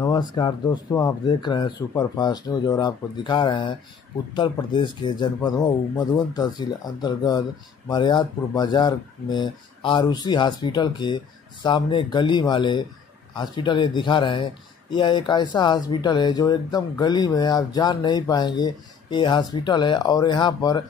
नमस्कार दोस्तों, आप देख रहे हैं सुपर फास्ट न्यूज़ और आपको दिखा रहे हैं उत्तर प्रदेश के जनपद मऊ मधुबन तहसील अंतर्गत मरियादपुर बाज़ार में आरूसी हॉस्पिटल के सामने गली वाले हॉस्पिटल ये दिखा रहे हैं। यह एक ऐसा हॉस्पिटल है जो एकदम गली में आप जान नहीं पाएँगे। ये हॉस्पिटल है और यहाँ पर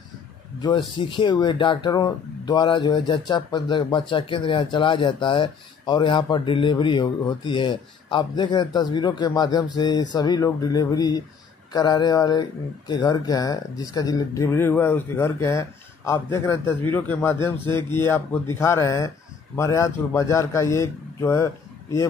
जो सीखे हुए डॉक्टरों द्वारा जो है जच्चा बच्चा केंद्र यहाँ चलाया जाता है और यहाँ पर डिलीवरी हो, होती है। आप देख रहे हैं तस्वीरों के माध्यम से सभी लोग डिलीवरी कराने वाले के घर के हैं जिसका डिलीवरी हुआ है उसके घर के हैं। आप देख रहे हैं तस्वीरों के माध्यम से कि ये आपको दिखा रहे हैं मरियादपुर बाज़ार का ये जो है ये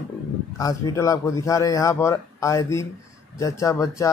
हॉस्पिटल आपको दिखा रहे हैं। यहाँ पर आए दिन जच्चा बच्चा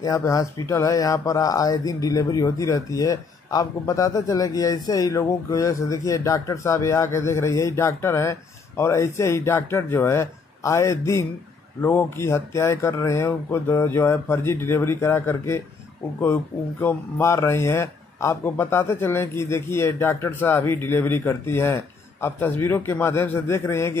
यहाँ पे हॉस्पिटल है यहाँ पर आए दिन डिलीवरी होती रहती है। आपको बताते चले कि ऐसे ही लोगों की वजह से देखिए, डॉक्टर साहब यहाँ के देख रहे यही डॉक्टर हैं और ऐसे ही डॉक्टर जो है, आए दिन लोगों की हत्याएँ कर रहे हैं, उनको जो है फर्जी डिलीवरी करा करके उनको उनको मार रही हैं। आपको बताते चलें कि देखिए, डॉक्टर साहब ही डिलीवरी करती हैं। आप तस्वीरों के माध्यम से देख रहे हैं कि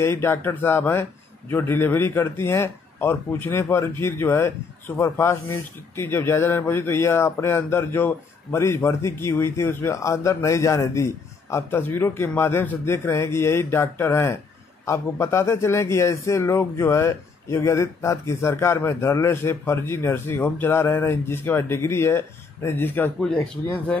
यही डॉक्टर साहब हैं जो डिलीवरी करती हैं। और पूछने पर फिर जो है, सुपरफास्ट न्यूज़ की जब जायजा लेने पहुँची तो यह अपने अंदर जो मरीज़ भर्ती की हुई थी, उसमें अंदर नहीं जाने दी। आप तस्वीरों के माध्यम से देख रहे हैं कि यही डॉक्टर हैं। आपको बताते चले कि ऐसे लोग जो है, योगी आदित्यनाथ की सरकार में धरले से फर्जी नर्सिंग होम चला रहे हैं ना जिसके पास डिग्री है, नहीं जिसके पास कुछ एक्सपीरियंस है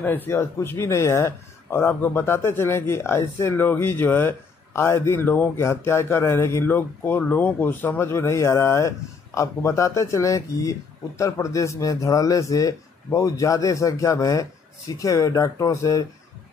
ना इसके पास कुछ भी नहीं है। और आपको बताते चलें कि ऐसे लोग ही जो है आए दिन लोगों की हत्याएँ कर रहे हैं, लेकिन लोग को, लोगों को समझ में नहीं आ रहा है। आपको बताते चलें कि उत्तर प्रदेश में धड़ल्ले से बहुत ज़्यादा संख्या में सीखे हुए डॉक्टरों से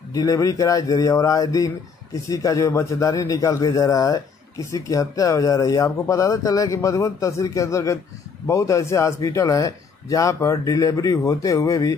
डिलीवरी कराई जा रही है और आए दिन किसी का जो बच्चेदानी निकाल दिया जा रहा है, किसी की हत्या हो जा रही है। आपको पता था चला कि मधुबन तहसील के अंतर्गत बहुत ऐसे हॉस्पिटल हैं जहाँ पर डिलीवरी होते हुए भी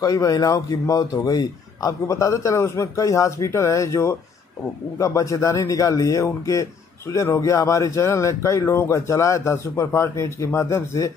कई महिलाओं की मौत हो गई। आपको बताते चले उसमें कई हॉस्पिटल हैं जो उनका बच्चेदानी निकाल लिए, उनके सूजन हो गया। हमारे चैनल ने कई लोगों का चलाया था सुपर फास्ट न्यूज़ के माध्यम से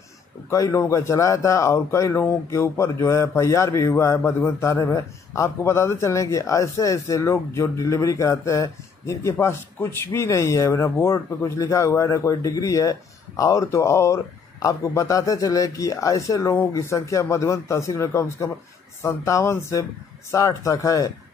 कई लोगों का चलाया था और कई लोगों के ऊपर जो है एफआईआर भी हुआ है मधुबन थाने में। आपको बताते चलें कि ऐसे ऐसे लोग जो डिलीवरी कराते हैं, जिनके पास कुछ भी नहीं है, ना बोर्ड पे कुछ लिखा हुआ है, ना कोई डिग्री है, और तो और। आपको बताते चले कि ऐसे लोगों की संख्या मधुबन तहसील में कम से कम संतावन से साठ तक है।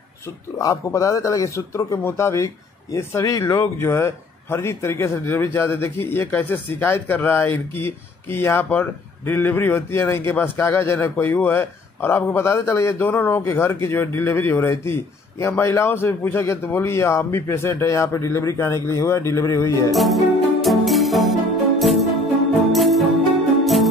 आपको बताते चले कि सूत्रों के मुताबिक ये सभी लोग जो है फर्जी तरीके से डिलीवरी चाहते देखिए, ये कैसे शिकायत कर रहा है इनकी कि यहाँ पर डिलीवरी होती है ना, इनके पास कागज़ है ना, कोई वो है। और आपको बताते चले ये दोनों लोगों के घर की जो है डिलीवरी हो रही थी। यहाँ महिलाओं से भी पूछा गया तो बोली हम भी पेशेंट है, यहाँ पे डिलीवरी कराने के लिए हुआ है डिलीवरी हुई है।